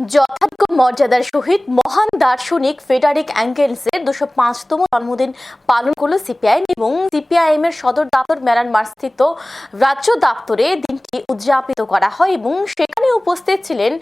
মর্যাদার সহিত মহান দার্শনিক ফেডারিক অ্যাঙ্গেলসের দুশো পাঁচতম জন্মদিন পালন করল সিপিআইএম এবং সিপিআইএম এর সদর দপ্তর ম্যারানমার স্থিত রাজ্য দপ্তরে দিনটি উদযাপিত করা হয় এবং সেখানে উপস্থিত ছিলেন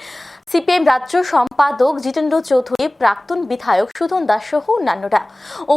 সিপিএম রাজ্য সম্পাদক জিতেন্দ্র চৌধুরী, প্রাক্তন বিধায়ক সুধন দাস সহ অন্যান্যরা।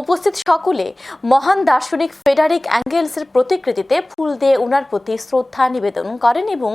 উপস্থিত সকলে মহান দার্শনিক ফেডারিক অ্যাঙ্গেলসের প্রতিকৃতিতে ফুল দিয়ে ওনার প্রতি শ্রদ্ধা নিবেদন করেন এবং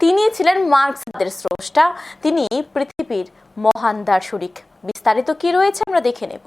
তিনি ছিলেন মার্কসদের স্রষ্টা। তিনি পৃথিবীর মহান দার্শনিক। বিস্তারিত কি রয়েছে আমরা দেখে নেব।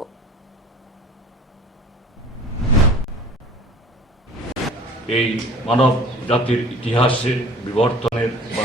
এই মানব জাতির ইতিহাসের বিবর্তনের বা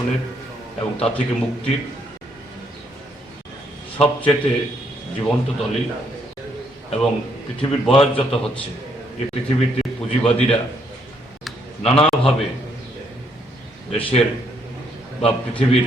শোষণের এবং তা থেকে মুক্তির সবচেয়ে জীবন্ত দলিল এবং পৃথিবীর বয়স যত হচ্ছে, এই পৃথিবীতে পুঁজিবাদীরা নানাভাবে দেশের বা পৃথিবীর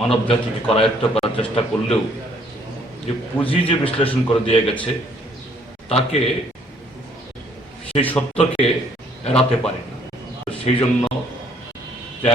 মানব জাতিকে করায়ত্ত করার চেষ্টা করলেও যে পুঁজি যে বিশ্লেষণ করে দিয়ে গেছে, তাকে সেই সত্যকে এড়াতে পারে না। সেই জন্য যে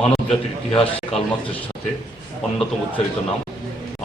মানব জাতির ইতিহাস কালমার্ক্সের সাথে অন্যতম উচ্চারিত নাম।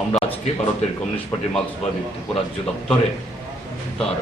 আমরা আজকে ভারতের কমিউনিস্ট পার্টি মার্ক্সবাদী ত্রিপুরাজ্য দপ্তরে তার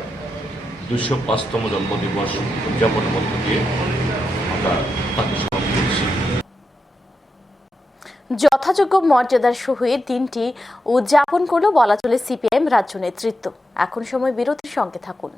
দুশো পাঁচতম জন্মদিবস উদযাপনের মধ্য দিয়ে আমরা তাকে যথাযোগ্য মর্যাদার সহিত দিনটি উদযাপন করল বলা চলে সিপিআইএম রাজ্য নেতৃত্ব। এখন সময় বিরতির সঙ্গে থাকুন।